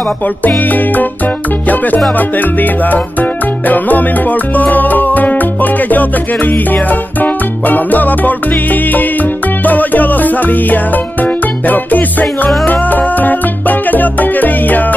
por ti, ya tú estabas perdida, pero no me importó, porque yo te quería. Cuando andaba por ti, todo yo lo sabía, pero quise ignorar, porque yo te quería.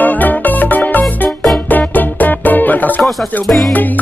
Cuántas cosas yo vi,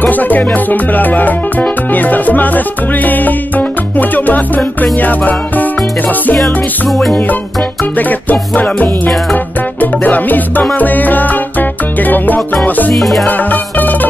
cosas que me asombraban, mientras más descubrí, mucho más me empeñaba. Deshacía mi sueño de que tú fuera mía, de la misma manera que con otro lo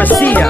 la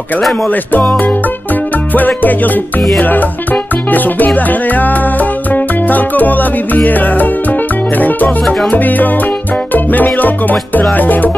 Lo que le molestó fue de que yo supiera de su vida real, tal como la viviera. Desde entonces cambió, me miró como extraño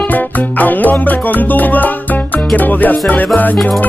a un hombre con duda que podía hacerle daño.